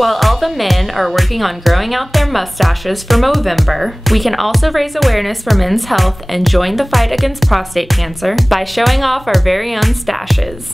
While all the men are working on growing out their mustaches for Movember, we can also raise awareness for men's health and join the fight against prostate cancer by showing off our very own stashes.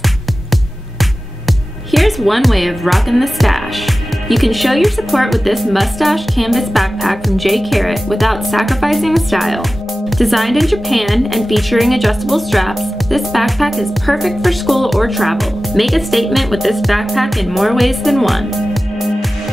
Here's one way of rocking the stash. You can show your support with this mustache canvas backpack from J Carrot without sacrificing style. Designed in Japan and featuring adjustable straps, this backpack is perfect for school or travel. Make a statement with this backpack in more ways than one.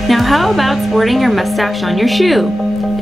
Now how about sporting your mustache on your shoe?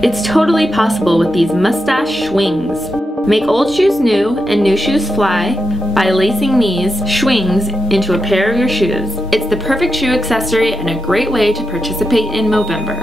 It's totally possible with these mustache Shwings. Make old shoes new and new shoes fly by lacing these Shwings into a pair of your shoes. It's the perfect shoe accessory and a great way to participate in Movember.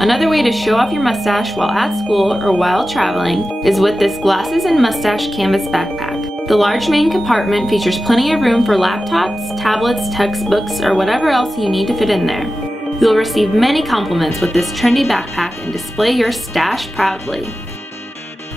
Another way to show off your mustache while at school or while traveling is with this glasses and mustache canvas backpack. The large main compartment features plenty of room for laptops, tablets, textbooks, or whatever else you need to fit in there. You'll receive many compliments with this trendy backpack and display your stash proudly.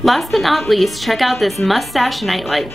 Last but not least, check out this mustache nightlight.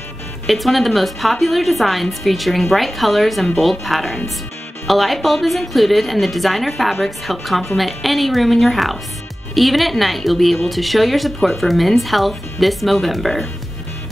It's one of the most popular designs featuring bright colors and bold patterns. A light bulb is included and the designer fabrics help complement any room in your house. Even at night, you'll be able to show your support for men's health this Movember.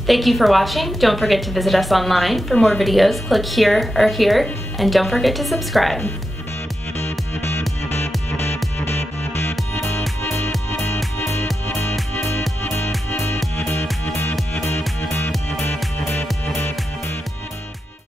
Thank you for watching. Don't forget to visit us online. For more videos, click here or here, and don't forget to subscribe.